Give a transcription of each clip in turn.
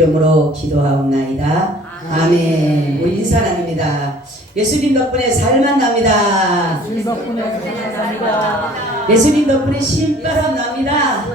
이름으로 기도하옵나이다. 아멘. 우리 인사 나눕니다. 예수님 덕분에 살만 납니다. 주님 덕분에 감사합니다. 예수님 덕분에 신바람 납니다.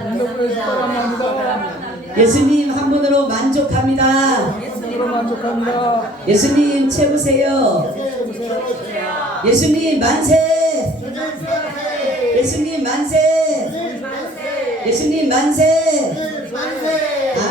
예수님 한 분으로 만족합니다. 예수님으로 만족합니다. 예수님 최고세요. 예수님 만세. 예수님 만세. 예수님 만세.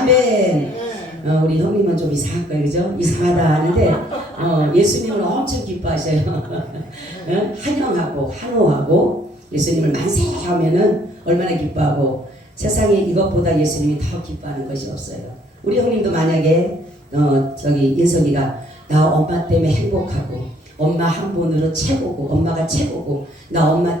아멘. 어, 우리 형님은 좀 이상할 거예요, 그죠? 이상하다 하는데 어, 예수님을 엄청 기뻐하셔요. 어? 환영하고 환호하고 예수님을 만세 하면은 얼마나 기뻐하고 세상에 이것보다 예수님이 더 기뻐하는 것이 없어요. 우리 형님도 만약에 어, 저기 인석이가 나 엄마 때문에 행복하고 엄마 한 분으로 최고고 엄마가 최고고 나 엄마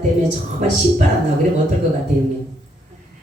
때문에 정말 신바람 나고 그러면 어떨 것 같아요, 형님?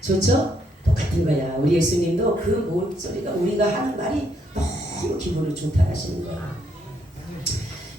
좋죠? 똑같은 거야. 우리 예수님도 그 목소리가 우리가 하는 말이 너무 기분을 좋다 하시는 거야.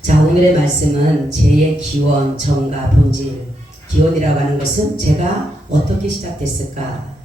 자, 오늘의 말씀은 제의 기원, 정과 본질. 기원이라고 하는 것은 제가 어떻게 시작됐을까?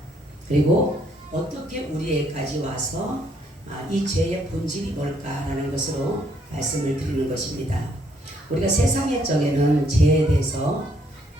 그리고 어떻게 우리에까지 와서 아, 이 죄의 본질이 뭘까라는 것으로 말씀을 드리는 것입니다. 우리가 세상의 적에는 죄에 대해서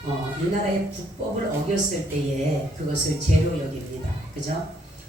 어, 이 나라의 국법을 어겼을 때에 그것을 죄로 여깁니다. 그죠?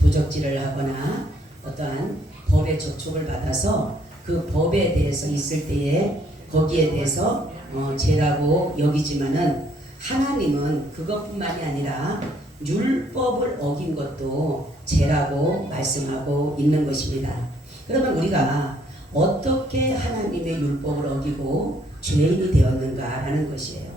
도적질을 하거나 어떠한 법의 조촉을 받아서 그 법에 대해서 있을 때에 거기에 대해서 어, 죄라고 여기지만은 하나님은 그것뿐만이 아니라 율법을 어긴 것도 죄라고 말씀하고 있는 것입니다. 그러면 우리가 어떻게 하나님의 율법을 어기고 죄인이 되었는가라는 것이에요.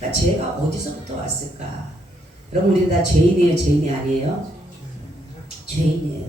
그러니까 죄가 어디서부터 왔을까? 여러분 우리는 다 죄인이에요, 죄인이 아니에요? 죄인이에요.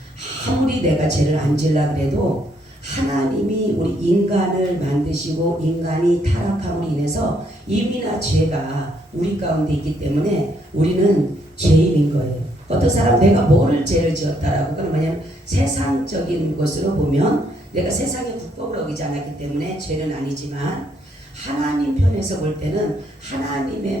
아무리 내가 죄를 안 질라 그래도 하나님이 우리 인간을 만드시고 인간이 타락함으로 인해서 이미나 죄가 우리 가운데 있기 때문에 우리는 죄인인 거예요. 어떤 사람 내가 뭐를 죄를 지었다라고 그건 뭐냐면 세상적인 것으로 보면 내가 세상의 국법을 어기지 않았기 때문에 죄는 아니지만 하나님 편에서 볼 때는 하나님의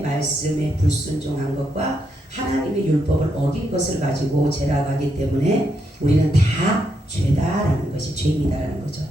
말씀에 불순종한 것과 하나님의 율법을 어긴 것을 가지고 하기 때문에 우리는 다 죄다라는 것이 죄인이다라는 거죠.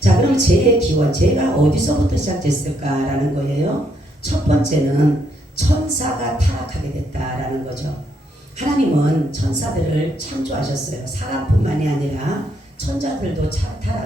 자, 그럼 죄의 기원, 죄가 어디서부터 시작됐을까라는 거예요. 첫 번째는 천사가 타락하게 됐다라는 거죠. 하나님은 천사들을 창조하셨어요. 사람뿐만이 아니라 천자들도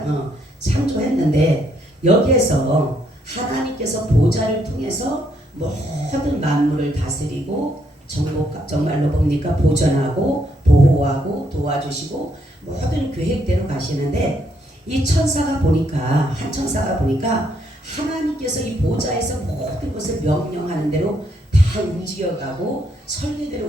어, 창조했는데 여기에서 하나님께서 보좌를 통해서 모든 만물을 다스리고 정말로 뭡니까 보존하고 보호하고 도와주시고 모든 계획대로 가시는데 이 천사가 보니까 한 천사가 보니까 하나님께서 이 보좌에서 모든 것을 명령하는 대로 다 움직여가고 설계대로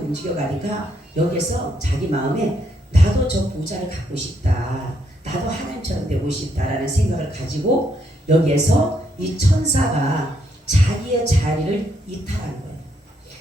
움직여가니까 여기서 자기 마음에 나도 저 보좌를 갖고 싶다. 나도 하나님처럼 되고 싶다라는 생각을 가지고 여기에서 이 천사가 자기의 자리를 이탈한 거예요.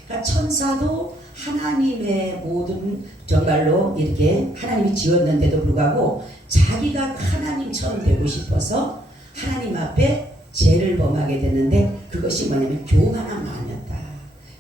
그러니까 천사도 하나님의 모든 정말로 이렇게 하나님이 지었는데도 불구하고 자기가 하나님처럼 되고 싶어서 하나님 앞에 죄를 범하게 되는데 그것이 뭐냐면 교만한 마음이었다.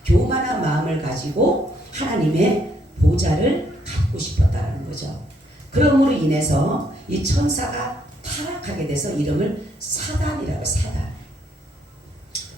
교만한 마음을 가지고 하나님의 보좌를 갖고 싶었다는 거죠. 그러므로 인해서 이 천사가 타락하게 돼서 이름을 사단이라고 사단.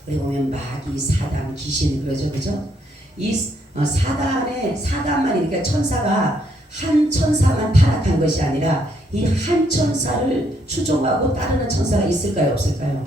우리 보면 마귀, 사단, 귀신 그러죠, 그죠? 이 어, 사단의 사단만 이니까 천사가 한 천사만 타락한 것이 아니라 이 한 천사를 추종하고 따르는 천사가 있을까요, 없을까요?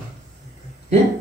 예?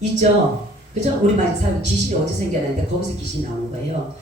있죠. 그죠? 우리 많이 살고 귀신이 어디 생겨났는데 거기서 귀신이 나오는 거예요.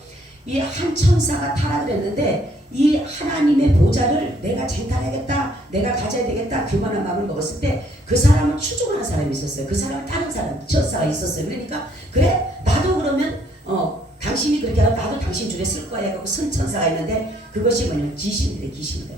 이 한 천사가 타락을 했는데 이 하나님의 보좌를 내가 쟁탈하겠다, 내가 가져야 되겠다, 교만한 마음을 먹었을 때 그 사람을 추종하는 사람이 있었어요. 그 사람을 따르는 사람, 천사가 있었어요. 그러니까 그래 나도 그러면 어 당신이 그렇게 하고 나도 당신 줄에 쓸 거야. 하고 선 천사가 있는데 그것이 뭐냐면 귀신이래, 귀신이래.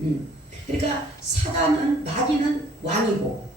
음. 그러니까 사단은 마귀는 왕이고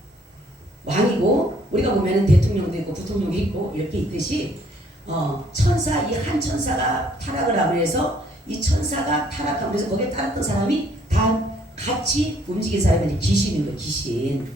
왕이고 우리가 보면은 대통령도 있고 부통령도 있고 이렇게 있듯이 어, 천사 이 한 천사가 타락을 하면서 이 천사가 타락하면서 거기에 따랐던 사람이 다 같이 움직인 사람이 귀신인 거예요 귀신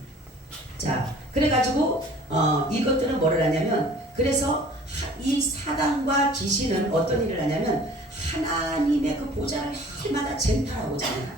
자 그래가지고 어, 이것들은 뭐를 하냐면 그래서 하- 이 사단과 귀신은 어떤 일을 하냐면 하나님의 그 보좌를 해마다 쟁탈하고자 합니다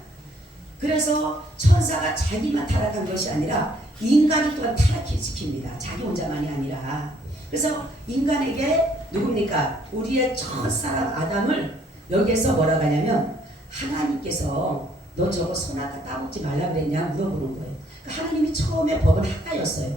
그래서 천사가 자기만 타락한 것이 아니라 인간을 또한 타락시킵니다. 자기 혼자만이 아니라. 그래서 인간에게 누굽니까? 우리의 첫 사람 아담을 여기에서 뭐라고 하냐면 하나님께서 너 저거 선악과 따먹지 말라 그랬냐 물어보는 거예요. 그러니까 하나님이 처음에 법은 하나였어요.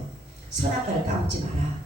선악과를 따먹지 마라.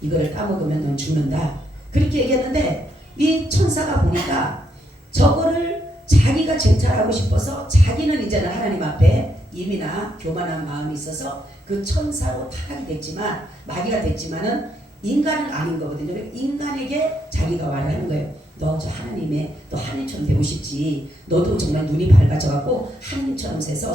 이거를 따먹으면 넌 죽는다. 그렇게 얘기했는데 이 천사가 보니까 저거를 자기가 쟁탈하고 싶어서 자기는 이제는 하나님 앞에 이미나 교만한 마음이 있어서 그 천사로 타락이 됐지만 마귀가 됐지만은 인간은 아닌 거거든요. 그러니까 인간에게 자기가 말을 하는 거예요. 너 저 하나님의 또 하나님처럼 되고 싶지. 너도 정말 눈이 밝아져갖고 하나님처럼 세서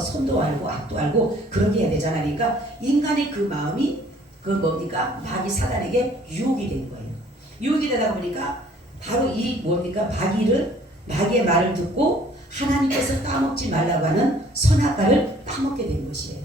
손도 알고 악도 알고 그러게 해야 되잖아. 그러니까 인간의 그 마음이 그 뭡니까 마귀 사단에게 유혹이 된 거예요. 유혹이 되다 보니까 바로 이 뭡니까 마귀를 마귀의 말을 듣고 하나님께서 따먹지 말라고 하는 선악과를 따먹게 된 것이에요.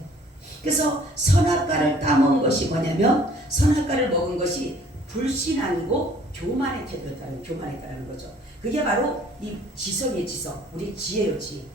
그래서 선악과를 따먹은 것이 뭐냐면 선악과를 먹은 것이 불신앙이고 교만의 태도였다는 교만했다는 거죠. 그게 바로 이 지성의 지성, 우리 지혜요 지.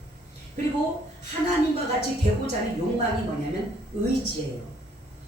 그리고 하나님과 같이 되고자 하는 욕망이 뭐냐면 의지예요.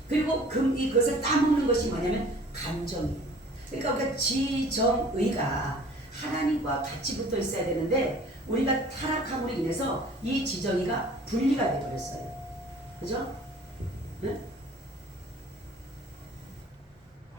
그리고 금, 이 그것을 따먹는 것이 뭐냐면 감정이에요. 그러니까 우리가 지정의가 하나님과 같이 붙어 있어야 되는데 우리가 타락함으로 인해서 이 지정의가 분리가 되어버렸어요. 그죠? 네?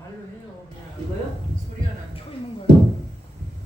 말로 해요. 이거요? 소리가 나. 켜 있는 거요.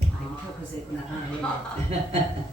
아, 그래서 했구나. 아, 예.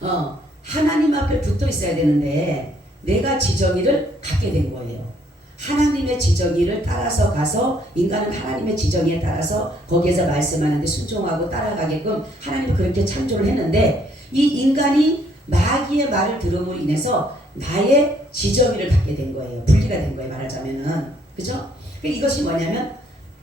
어, 하나님 앞에 붙어 있어야 되는데 내가 지정의를 갖게 된 거예요. 하나님의 지정의를 따라서 가서 인간은 하나님의 지정의에 따라서 거기에서 말씀하는데 순종하고 따라가게끔 하나님이 그렇게 창조를 했는데 이 인간이 마귀의 말을 들음으로 인해서 나의 지정의를 갖게 된 거예요. 분리가 된 거예요. 말하자면은 그죠? 이것이 뭐냐면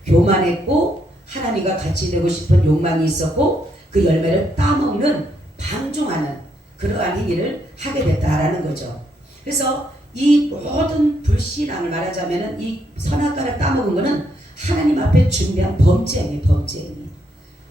교만했고 하나님과 같이 되고 싶은 욕망이 있었고 그 열매를 따먹는 방종하는 그러한 행위를 하게 됐다라는 거죠. 그래서 이 모든 불신앙을 말하자면은 이 선악과를 따먹은 거는 하나님 앞에 준비한 범죄 행위, 범죄 행위.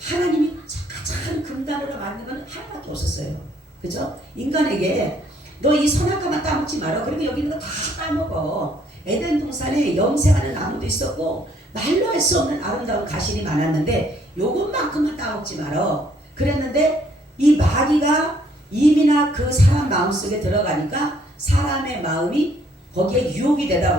하나님이 가장 금단으로 만든 건 하나밖에 없었어요. 그죠? 인간에게 너 이 선악과만 따먹지 마라. 그리고 여기 있는 거다 따먹어. 에덴 동산에 영생하는 나무도 있었고 말로 할 수 없는 아름다운 가실이 많았는데 요것만큼만 따먹지 마라. 그랬는데 이 마귀가 이미나 그 사람 마음속에 들어가니까 사람의 마음이 거기에 유혹이 되다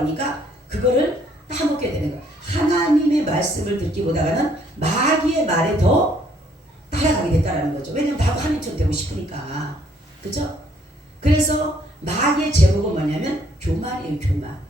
보니까 그거를 따먹게 되는 거예요. 하나님의 말씀을 듣기보다는 마귀의 말에 더 따라가게 됐다라는 거죠. 왜냐면 나도 하나님처럼 되고 싶으니까. 그죠? 그래서 마귀의 제목은 뭐냐면 교만이에요, 교만.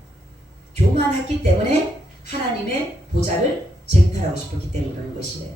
교만했기 때문에 하나님의 보좌를 쟁탈하고 싶었기 때문에 그런 것이에요.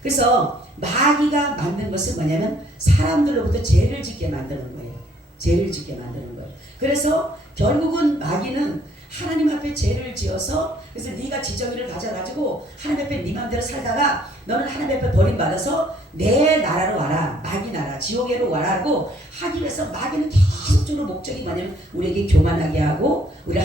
그래서 마귀가 만든 것은 뭐냐면 사람들로부터 죄를 짓게 만드는 거예요. 죄를 짓게 만드는 거예요. 그래서 결국은 마귀는 하나님 앞에 죄를 지어서 그래서 네가 지정의를 가져가지고 하나님 앞에 네 마음대로 살다가 너는 하나님 앞에 버림받아서 내 나라로 와라 마귀 나라 지옥에로 와라고 하기 위해서 마귀는 계속적으로 목적이 뭐냐면 우리에게 교만하게 하고 우리를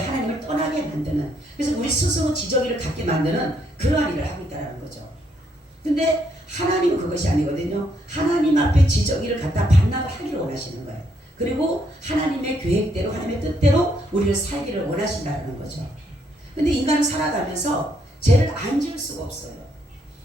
하나님을 떠나게 만드는 그래서 우리 스스로 지정의를 갖게 만드는 그러한 일을 하고 있다는 거죠. 근데 하나님은 그것이 아니거든요. 하나님 앞에 지정의를 갖다 반납을 하기를 원하시는 거예요. 그리고 하나님의 계획대로 하나님의 뜻대로 우리를 살기를 원하신다는 거죠. 근데 인간은 살아가면서 죄를 안 지을 수가 없어요.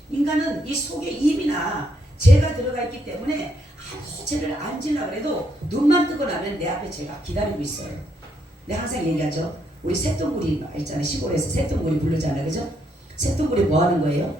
인간은 이 속에 입이나 죄가 들어가 있기 때문에 아무 죄를 안 지으려고 해도 눈만 뜨고 나면 내 앞에 죄가 기다리고 있어요. 내가 항상 얘기하죠. 우리 새똥구리 있잖아요. 시골에서 새똥구리 부르잖아요. 그죠? 새똥구리 뭐 하는 거예요?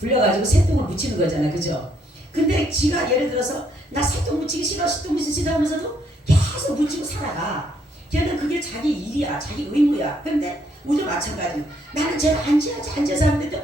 굴려가지고 새똥을 묻히는 거잖아요. 그죠? 근데 지가 예를 들어서 나 새똥 묻히기 싫어, 새똥 묻히기 싫어 하면서도 계속 묻히고 살아가. 걔는 그게 자기 일이야, 자기 의무야. 근데 우리도 마찬가지야. 나는 죄를 안 지어야지, 안 지어서 하는데도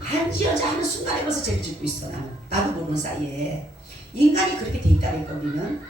안 지어자 하는 순간에 벌써 죄를 짓고 있어, 나는. 나도 모르는 사이에. 인간이 그렇게 돼 있다니까, 우리는.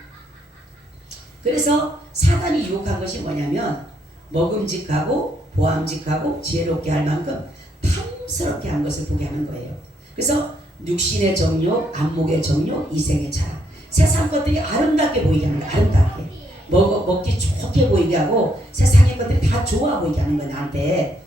그래서 사단이 유혹한 것이 뭐냐면 먹음직하고 보암직하고 지혜롭게 할 만큼 탐스럽게 한 것을 보게 하는 거예요. 그래서 육신의 정욕, 안목의 정욕, 이생의 자랑. 세상 것들이 아름답게 보이게 하는 거야. 아름답게. 먹, 먹기 좋게 보이게 하고 세상의 것들이 다 좋아 보이게 하는 거야 나한테.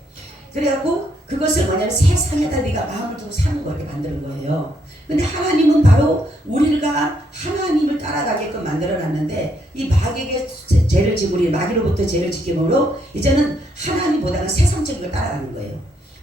그래갖고 그 그것을 뭐냐면 세상에다 네가 마음을 두고 사는 거를 만드는 거예요. 근데 하나님은 바로 우리가 하나님을 따라가게끔 만들어 놨는데 이 마귀에게 죄- 죄를 지으리 마귀로부터 죄를 지킴으로 이제는 하나님보다는 세상적인 걸 따라가는 거예요.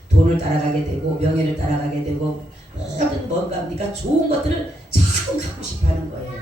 돈을 따라가게 되고 명예를 따라가게 되고 모든 뭔가 그러니까 좋은 것들을 자꾸 갖고 싶어 하는 거예요.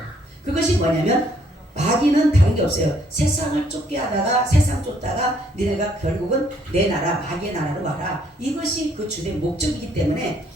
그것이 뭐냐면 마귀는 다른 게 없어요. 세상을 쫓게 하다가 세상 쫓다가 니네가 결국은 내 나라 마귀의 나라로 와라. 이것이 그 주된 목적이기 때문에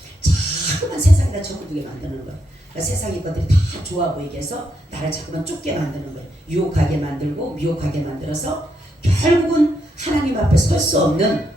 자꾸만 세상에다 접어두게 만드는 거예요. 그러니까 세상의 것들이 다 좋아 보이게 해서 나를 자꾸만 쫓게 만드는 거예요. 유혹하게 만들고 미혹하게 만들어서 결국은 하나님 앞에 설 수 없는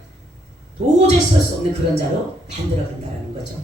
도저히 설 수 없는 그런 자로 만들어 간다는 거죠.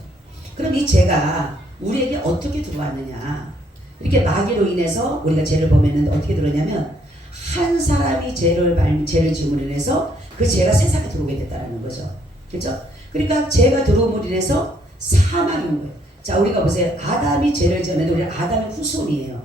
그럼 이 죄가 우리에게 어떻게 들어왔느냐? 이렇게 마귀로 인해서 우리가 죄를 범했는데 어떻게 들어냐면 한 사람이 죄를 발 죄를 지음으로 인해서 그 죄가 세상에 들어오게 됐다는 거죠. 그렇죠? 그러니까 죄가 들어옴으로 인해서 사망이 온 거예요. 자, 우리가 보세요. 아담이 죄를 지었는데 우리는 아담의 후손이에요.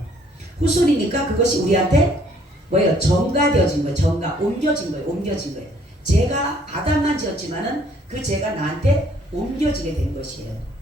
후손이니까 그것이 우리한테 뭐예요? 정가되어진 거예요. 정가, 옮겨진 거예요. 옮겨진 거예요. 죄가 아담만 지었지만은 그 죄가 나한테 옮겨지게 된 것이에요.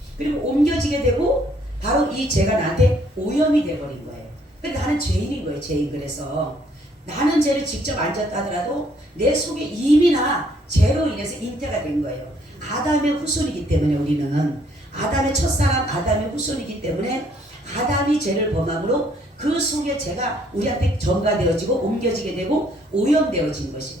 그리고 옮겨지게 되고 바로 이 죄가 나한테 오염이 돼버린 거예요. 근데 나는 죄인인 거예요. 죄인 그래서 나는 죄를 직접 안 졌다 하더라도 내 속에 이미나 죄로 인해서 잉태가 된 거예요. 아담의 후손이기 때문에 우리는 아담의 첫사람 아담의 후손이기 때문에 아담이 죄를 범함으로 그 속에 죄가 우리한테 전가되어지고 옮겨지게 되고 오염되어진 것이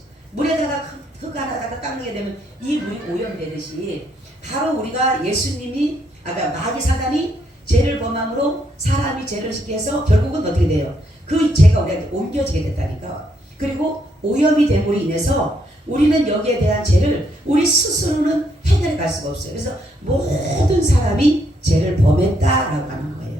물에다가 흙- 흙 하나다가 닦게 되면 이 물이 오염되듯이 바로 우리가 예수님이 아까 마귀 사단이 죄를 범함으로 사람이 죄를 해서 결국은 어떻게 돼요? 그 죄가 우리한테 옮겨지게 됐다니까. 그리고 오염이 됨으로 인해서 우리는 여기에 대한 죄를 우리 스스로는 해결해 갈 수가 없어요. 그래서 모든 사람이 죄를 범했다라고 하는 거예요.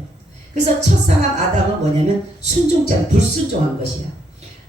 그래서 첫 사람 아담은 뭐냐면 순종자, 불순종한 것이야.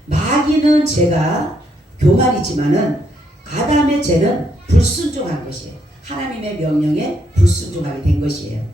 마귀는 죄가 교만이지만은 아담의 죄는 불순종한 것이에요. 하나님의 명령에 불순종하게 된 것이에요.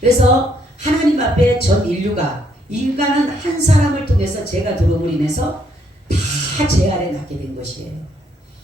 그래서 하나님 앞에 전 인류가 인간은 한 사람을 통해서 죄가 들어옴으로 인해서 다 죄 아래 낳게 된 것이에요.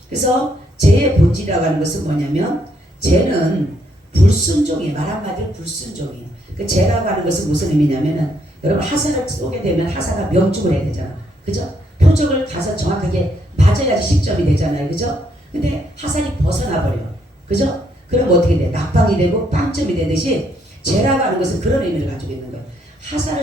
그래서 죄의 본질이라고 하는 것은 뭐냐면 죄는 불순종이에요. 말 한마디로 불순종이에요. 그 죄라고 하는 것은 무슨 의미냐면은 여러분 하사를 쏘게 되면 하사가 명중을 해야 되잖아. 그죠? 표적을 가서 정확하게 맞아야지 식점이 되잖아요. 그죠? 근데 하산이 벗어나 버려. 그죠? 그럼 어떻게 돼? 낙방이 되고 빵점이 되듯이 죄라고 하는 것은 그런 의미를 가지고 있는 거예요. 하산을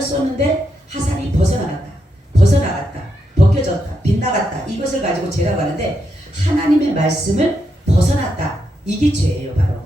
쏘는데 하산이 벗어나갔다. 벗어나갔다. 벗겨졌다. 빗나갔다. 이것을 가지고 죄라고 하는데 하나님의 말씀을 벗어났다. 이게 죄예요, 바로.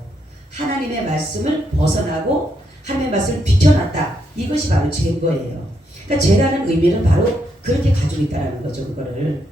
하나님의 말씀을 벗어나고 하나님의 말씀을 비켜놨다. 이것이 바로 죄인 거예요. 그러니까 죄라는 의미는 바로 그렇게 가지고 있다는 거죠, 그거를.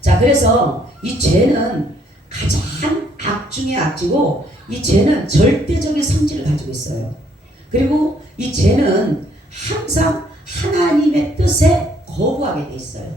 자, 그래서 이 죄는 가장 악 중의 악이고 이 죄는 절대적인 성질을 가지고 있어요. 그리고 이 죄는 항상 하나님의 뜻에 거부하게 돼 있어요.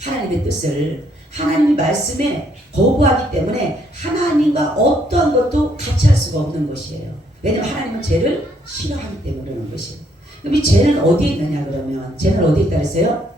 하나님의 뜻을 하나님의 말씀에 거부하기 때문에 하나님과 어떠한 것도 같이 할 수가 없는 것이에요. 왜냐하면 하나님은 죄를 싫어하기 때문에 그러는 것이에요. 그럼 이 죄는 어디에 있느냐 그러면 죄는 어디에 있다 그랬어요?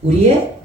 우리의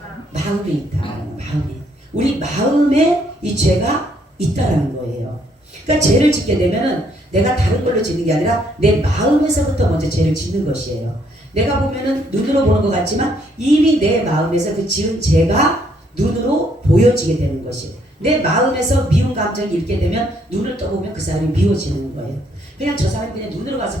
마음에 있다. 마음에. 우리 마음에 이 죄가 있다라는 거예요. 그러니까 죄를 짓게 되면은 내가 다른 걸로 짓는 게 아니라 내 마음에서부터 먼저 죄를 짓는 것이에요. 내가 보면은 눈으로 보는 것 같지만 이미 내 마음에서 그 지은 죄가 눈으로 보여지게 되는 것이에요. 내 마음에서 미운 감정이 있게 되면 눈을 떠보면 그 사람이 미워지는 거예요. 그냥 저 사람이 그냥 눈으로 가서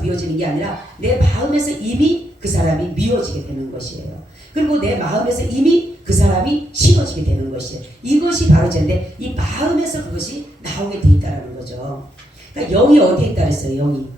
미워지는 게 아니라 내 마음에서 이미 그 사람이 미워지게 되는 것이에요. 그리고 내 마음에서 이미 그 사람이 싫어지게 되는 것이에요. 이것이 바로 죄인데 이 마음에서 그것이 나오게 돼 있다는 거죠. 그러니까 영이 어디에 있다 그랬어요. 영이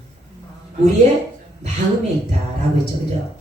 우리의 마음에 있다라고 했죠. 그죠?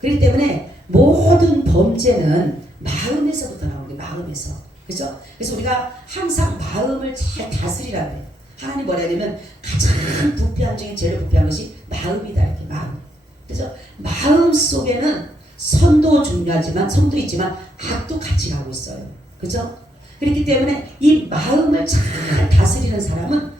그렇기 때문에 모든 범죄는 마음에서부터 나오는 게 마음에서. 그죠? 그래서 우리가 항상 마음을 잘 다스리라고 해요. 하나님 뭐라 하냐면 가장 부패한 중에 제일 부패한 것이 마음이다. 이렇게 마음. 그래서 마음 속에는 선도 중요하지만 선도 있지만 악도 같이 가고 있어요. 그죠? 그렇기 때문에 이 마음을 잘 다스리는 사람은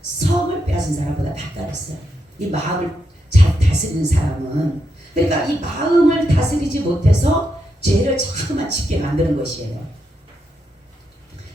성을 빼앗은 사람보다 그랬어요. 이 마음을 잘 다스리는 사람은 그러니까 이 마음을 다스리지 못해서 죄를 자꾸만 짓게 만드는 것이에요.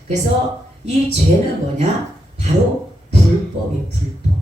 그래서 이 죄는 뭐냐? 바로 불법이에요, 불법.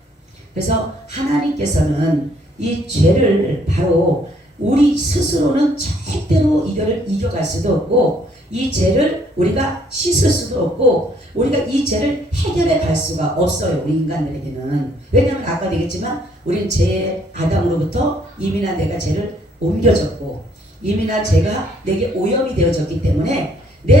그래서 하나님께서는 이 죄를 바로 우리 스스로는 절대로 이거를 이겨갈 수도 없고 이 죄를 우리가 씻을 수도 없고 우리가 이 죄를 해결해 갈 수가 없어요 우리 인간들에게는. 왜냐하면 아까 얘기했지만 우리는 죄 아담으로부터 이미나 내가 죄를 옮겨졌고 이미나 죄가 내게 오염이 되어졌기 때문에 내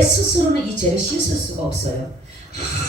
스스로는 이 죄를 씻을 수가 없어요.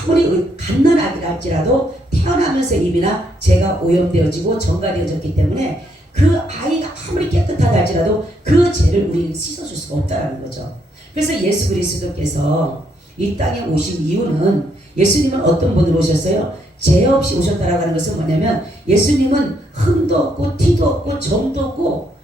아무리 갓난아기라 할지라도 태어나면서 이미나 죄가 오염되어지고 정가되어졌기 때문에 그 아이가 아무리 깨끗하다 할지라도 그 죄를 우리는 씻어줄 수가 없다는 거죠. 그래서 예수 그리스도께서 이 땅에 오신 이유는 예수님은 어떤 분으로 오셨어요? 죄 없이 오셨다라고 하는 것은 뭐냐면 예수님은 흠도 없고 티도 없고 점도 없고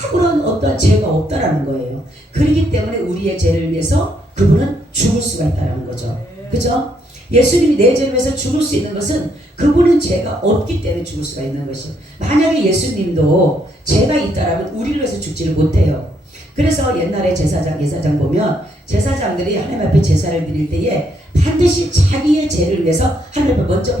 아무런 어떤 죄가 없다라는 거예요. 그렇기 때문에 우리의 죄를 위해서 그분은 죽을 수가 있다는 거죠. 그죠? 예수님이 내 위해서 죽을 수 있는 것은 그분은 죄가 없기 때문에 죽을 수가 있는 것이에요. 만약에 예수님도 죄가 있다라면 우리를 위해서 죽지를 못해요. 그래서 옛날에 제사장, 예사장 보면 제사장들이 하나님 앞에 제사를 드릴 때에 반드시 자기의 죄를 위해서 하나님 앞에 먼저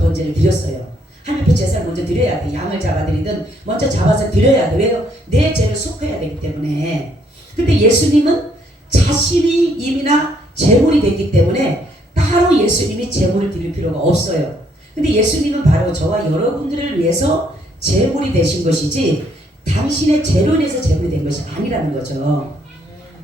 번제를 드렸어요. 하나님 앞에 제사를 먼저 드려야 돼. 양을 잡아드리든 먼저 잡아서 드려야 돼. 왜요? 내 죄를 속해야 되기 때문에. 근데 예수님은 자신이 이미나 제물이 됐기 때문에 따로 예수님이 제물을 드릴 필요가 없어요. 근데 예수님은 바로 저와 여러분들을 위해서 제물이 되신 것이지 당신의 죄로 인해서 제물이 된 것이 아니라는 거죠.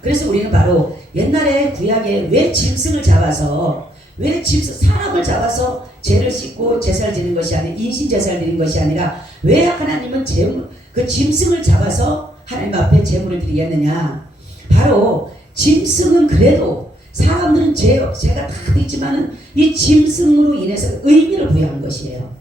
그래서 우리는 바로 옛날에 구약에 왜 짐승을 잡아서 왜 짐승 사람을 잡아서 죄를 씻고 제사를 드리는 것이 아니라 인신 제사를 드리는 것이 아니라 왜 하나님은 제물 그 짐승을 잡아서 하나님 앞에 제물을 드리겠느냐? 바로 짐승은 그래도 사람들은 죄 죄가 다 있지만은 이 짐승으로 인해서 의미를 부여한 것이에요.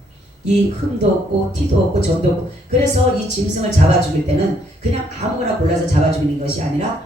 이 흠도 없고 티도 없고 점도 없고 그래서 이 짐승을 잡아 죽일 때는 그냥 아무거나 골라서 잡아 죽이는 것이 아니라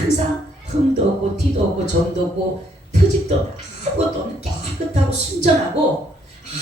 항상 흠도 없고 티도 없고 점도 없고 트집도 아무것도 없는 깨끗하고 순전하고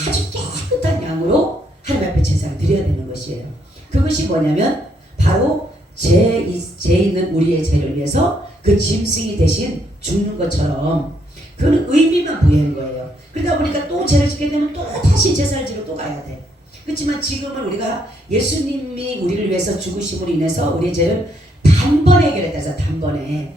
아주 깨끗한 양으로 하나님 앞에 제사를 드려야 되는 것이에요. 그것이 뭐냐면 바로 죄, 이- 죄 있는 우리의 죄를 위해서 그 짐승이 대신 죽는 것처럼 그거는 의미만 부여한 거예요. 그러다 보니까 또 죄를 짓게 되면 또 다시 제사를 지러 또 가야 돼. 그렇지만 지금은 우리가 예수님이 우리를 위해서 죽으심으로 인해서 우리의 죄를 단번에 해결했다서 단번에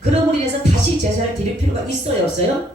그럼으로 인해서 다시 제사를 드릴 필요가 있어요 없어요?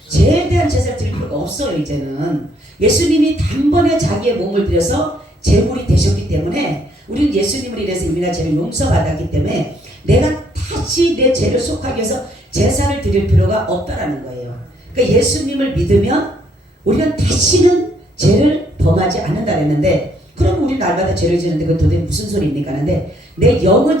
죄에 대한 제사를 드릴 필요가 없어요 이제는 예수님이 단번에 자기의 몸을 들여서 제물이 되셨기 때문에 우리는 예수님을 인해서 이미나 죄를 용서받았기 때문에 내가 다시 내 죄를 속하기 위해서 제사를 드릴 필요가 없다라는 거예요. 그러니까 예수님을 믿으면 우리는 다시는 죄를 범하지 않는다 그랬는데 그럼 우리 날마다 죄를 지는데 그 도대체 무슨 소리입니까 하는데 내 영은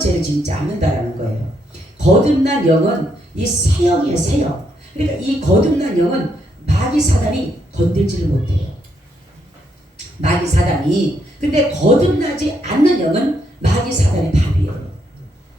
죄를 짓지 않는다라는 거예요. 거듭난 영은 이 새 영이에요 새 영. 그러니까 이 거듭난 영은 마귀 사단이 건들지를 못해요. 마귀 사단이 근데 거듭나지 않는 영은 마귀 사단의 밥이에요.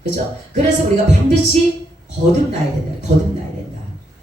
그죠? 그래서 우리가 반드시 거듭나야 된다. 거듭나야 된다.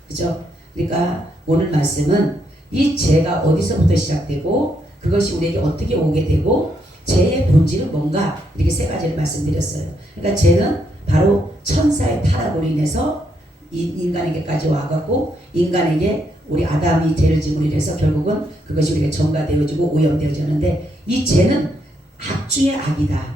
그죠? 그러니까 오늘 말씀은 이 죄가 어디서부터 시작되고 그것이 우리에게 어떻게 오게 되고 죄의 본질은 뭔가 이렇게 세 가지를 말씀드렸어요. 그러니까 죄는 바로 천사의 타락으로 인해서 이- 인간에게까지 와갖고 인간에게 우리 아담이 죄를 지므로 인해서 결국은 그것이 우리가 전가되어지고 오염되어졌는데 이 죄는 악 중의 악이다.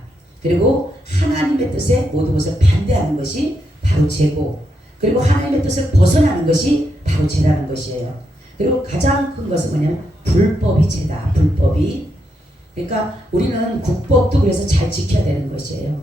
그리고 하나님의 뜻에 모든 것을 반대하는 것이 바로 죄고 그리고 하나님의 뜻을 벗어나는 것이 바로 죄라는 것이에요. 그리고 가장 큰 것은 뭐냐면 불법이 죄다. 불법이. 그러니까 우리는 국법도 그래서 잘 지켜야 되는 것이에요.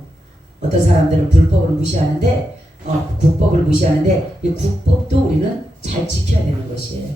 어떤 사람들은 불법을 무시하는데 어, 국법을 무시하는데 이 국법도 우리는 잘 지켜야 되는 것이에요.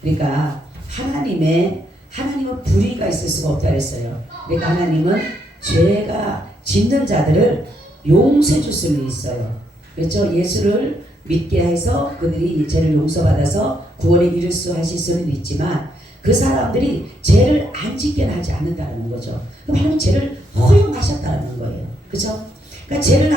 그러니까 하나님의 하나님은 불의가 있을 수가 없다 그랬어요. 그러니까 하나님은 죄가 짓는 자들을 용서해 줄 수는 있어요. 그렇죠? 예수를 믿게 해서 그들이 이 죄를 용서받아서 구원에 이를 수 하실 수는 있지만 그 사람들이 죄를 안 짓게 하지 않는다는 거죠. 그럼 하나님 죄를 허용하셨다는 거예요. 그죠? 그러니까 죄를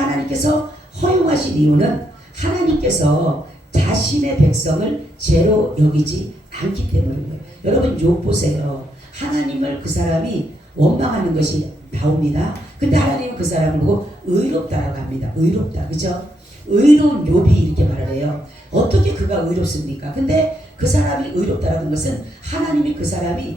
하나님께서 허용하신 이유는 하나님께서 자신의 백성을 죄로 여기지 않기 때문인 거예요. 여러분 욕 보세요. 하나님을 그 사람이 원망하는 것이 나옵니다. 근데 하나님은 그 사람을 보고 의롭다라고 합니다. 의롭다. 그죠? 의로운 욥이 이렇게 말을 해요. 어떻게 그가 의롭습니까? 근데 그 사람이 의롭다라는 것은 하나님이 그 사람이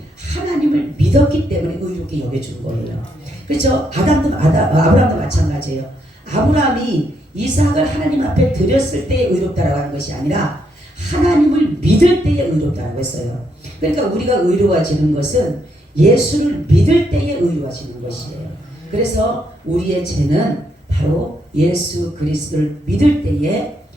하나님을 믿었기 때문에 의롭게 여겨준 거예요. 그렇죠? 아담도 아다, 아브라함도 마찬가지예요. 아브라함이 이삭을 하나님 앞에 드렸을 때 의롭다라고 하는 것이 아니라 하나님을 믿을 때에 의롭다라고 했어요. 그러니까 우리가 의로워지는 것은 예수를 믿을 때에 의로워지는 것이에요. 그래서 우리의 죄는 바로 예수 그리스도를 믿을 때에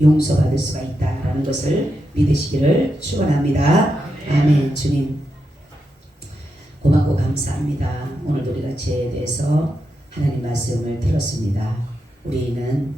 용서받을 수가 있다라는 것을 믿으시기를 축원합니다. 아멘. 주님 고맙고 감사합니다. 오늘 우리가 죄에 대해서 하나님 말씀을 들었습니다. 우리는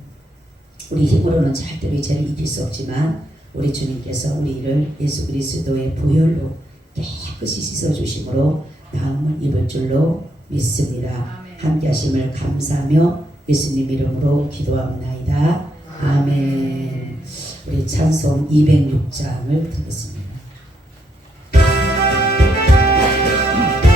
우리 힘으로는 절대로 이 죄를 이길 수 없지만 우리 주님께서 우리를 예수 그리스도의 보혈로 깨끗이 씻어 주심으로 나음을 입을 줄로 믿습니다. 함께 하심을 감사하며 예수님 이름으로 기도합니다. 아멘. 우리 찬송 206장을 듣겠습니다.